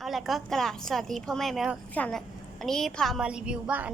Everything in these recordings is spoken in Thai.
เอาละก็กราบสวัสดีพ่อแม่แม่ทุกท่านนะวันนี้พามารีวิวบ้าน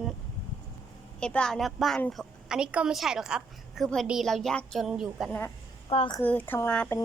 เห็นเปล่านะบ้านผมอันนี้ก็ไม่ใช่หรอกครับ คือพอดีเรายากจนอยู่กันนะ ก็คือทำงานเป็น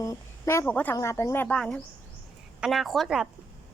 แม่ผมก็ทำงานเป็นแม่บ้านครับ อนาคตแบบ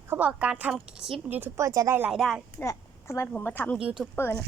เขาบอกการทำคลิปยูทูบเบอร์จะได้รายได้เนี่ยทำไมผมมาทำยูทูบเบอร์นะ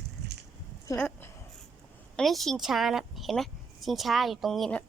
นะอันนี้ชิงช้านะ เห็นไหมชิงช้าอยู่ตรงนี้นะ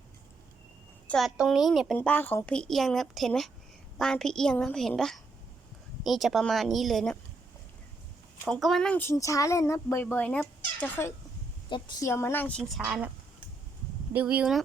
จอดตรงนี้เนี่ยเป็นบ้านของพี่เอียงนะเห็นไหมบ้านพี่เอียงนะเห็นปะ นี่จะประมาณนี้เลยนะ ผมก็มานั่งชิงช้าเล่นนะบ่อยๆนะ จะค่อยจะเที่ยวมานั่งชิงช้านะดูวิวนะ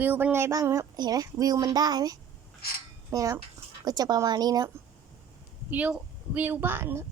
วิวเป็นไงบ้างนะเห็นไหมวิวมันได้ไหมนี่นะก็จะประมาณนี้นะวิววิวบ้านนะ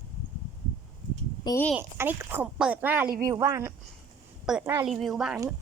นี่อันนี้ผมเปิดหน้ารีวิวบ้านนะเปิดหน้ารีวิวบ้านนะ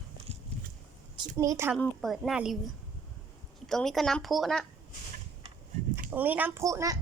คลิปนี้ทำเปิดหน้ารีวิวตรงนี้ก็น้ำพุนะ ตรงนี้น้ำพุนะ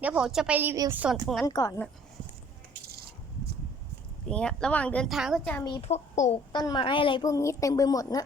เดี๋ยวผมจะไปรีวิวส่วนตรงนั้นก่อนนะอย่างเงี้ยระหว่างเดินทางก็จะมีพวกปลูกต้นไม้อะไรพวกนี้เต็มไปหมดนะ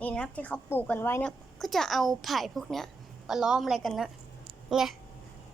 นี่นะครับที่เขาปลูกกันไว้นะก็จะเอาไผ่พวกเนี้ยมาล้อมอะไรกันนะไง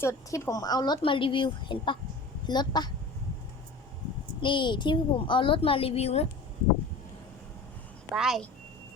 จุดที่ผมเอารถมารีวิวเห็นปะรถปะนี่ที่ผมเอารถมารีวิวนะไป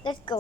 let's go